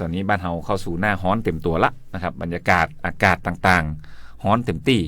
ตอนนี้บ้านเฮาเข้าสู่หน้าฮ้อนเต็มตัวละนะครับบรรยากาศอากาศต่างๆฮ้อนเต็มที่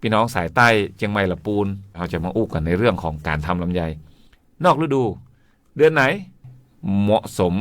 พี่น้องสายใต้เชียงใหม่ละปูนเราจะมาอู้กันในเรื่องของการทำลำไย นอกฤดู เดือนไหนเหมาะสม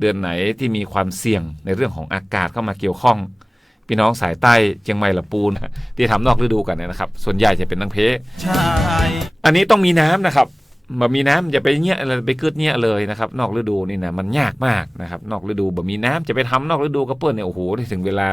เดือนไหนที่มีความเสี่ยงในเรื่องของอากาศเข้ามาเกี่ยวข้อง พี่น้องสายใต้เชียงใหม่ละปูน ที่ทำนอกฤดูกันเนยนะครับ ส่วนใหญ่จะเป็นนังเพชอันนี้ต้องมีน้ำนะครับ บ่มีน้ำอย่าไปเนี้ยอะไรไปกึดเนี้ยเลยนะครับ นอกฤดูนี่นะมันยากมากนะครับ นอกฤดูบ่มีน้ำจะไปทำนอกฤดูกระเปิ้ลเนี่ยโอ้โหถึงเวลา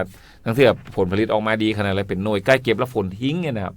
ทั้งที่แบบผลผลิตออกมาดีขนาดอะไรเป็นหน่วยใกล้เก็บแล้วฝนทิ้งเนี่ยนะครับ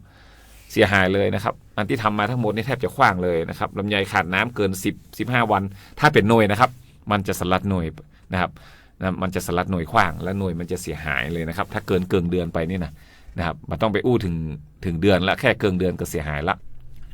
เสียหายเลยนะครับ อันที่ทำมาทั้งหมดนี่แทบจะขว้างเลยนะครับลำไยขาดน้ำเกิน 10 15 วัน ถ้าเป็นหน่วยนะครับ มันจะสลัดหน่วยนะครับนะมันจะสลัดหน่วยขว้าง และหน่วยมันจะเสียหายเลยนะครับ ถ้าเกินเกินเดือนไปนี่นะนะครับมันต้องไปอู้ถึงถึงเดือนละแค่เกินเดือนก็เสียหายละ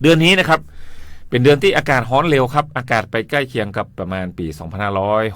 เดือนนี้นะครับ เป็นเดือนที่อากาศร้อนเร็วครับ อากาศไปใกล้เคียงกับประมาณปี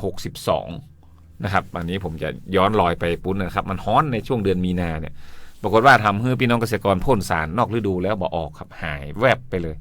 2562 นะครับ อันนี้ผมจะย้อนรอยไปปุ้นนะครับ มันร้อนในช่วงเดือนมีนาเนี่ย ปรากฏว่าทำให้พี่น้องเกษตรกรพ่นสารนอกฤดูแล้วบ่ออกครับ หายแวบไปเลย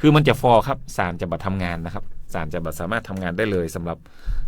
คือมันจะฟอครับสารจะบัดทำงานนะครับสารจะบัดสามารถทำงานได้เลยสำหรับ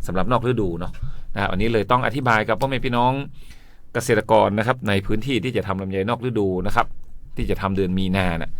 สำหรับนอกฤดูเนาะนะครับอันนี้เลยต้องอธิบายกับพ่อแม่พี่น้องเกษตรกรนะครับในพื้นที่ที่จะทำลำไยนอกฤดูนะครับ ที่จะทำเดือนมีนาเน่ะ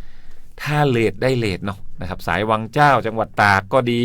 ถ้าเลดได้เลดเนาะนะครับ สายวังเจ้าจังหวัดตากก็ดี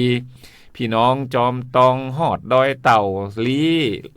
พี่น้องจอมตองหอดดอยเต่าลี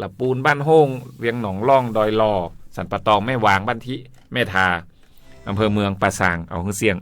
ละปูนบ้านโฮงเวียงหนองล่องดอยลอสันปะตองแม่วางบ้านทิแม่ทาอำเภอเมืองปราสางเอาหึงเสียง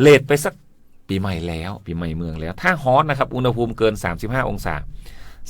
เลดไปสักปีใหม่แล้วปีใหม่เมืองแล้ว ถ้าฮอตนะครับ อุณหภูมิเกิน 35 องศา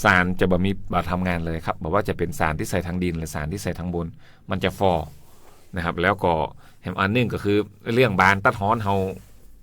สารจะบ่มีมาทำงานเลยครับบอกว่าจะเป็นสารที่ใส่ทางดินหรือสารที่ใส่ทางบน มันจะฟอ นะครับ แล้วก็แถมอันหนึงก็คือเรื่องบานตัดฮ้อนเฮา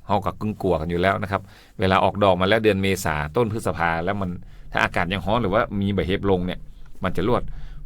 เฮากับกึ่งกลัวกันอยู่แล้วนะครับ เวลาออกดอกมาแล้วเดือนเมษาต้นพฤษภาแล้วมันถ้าอากาศยังฮ้อนหรือว่ามีใบเห็บลงเนี่ยมันจะรวด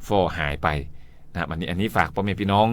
ฟอหายไปนะครับอันนี้อันนี้ฝากพ่อแม่พี่น้อง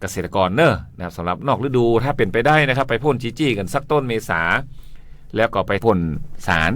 เกษตรกรเนอะนะครับสำหรับนอกฤดูถ้าเป็นไปได้นะครับ ไปพ่นจีจี้กันสักต้นเมษา แล้วก็ไปพ่นสาร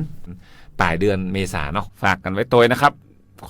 ปลายเดือนเมษาเนาะฝากกันไว้ตัวนะครับ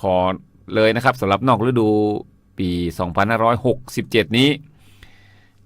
ขอเลยนะครับสำหรับนอกฤดู ปี 2567 นี้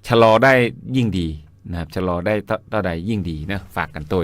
ชะลอได้ยิ่งดีนะครับชะลอได้เท่าใดยิ่งดีนะฝากกันตัว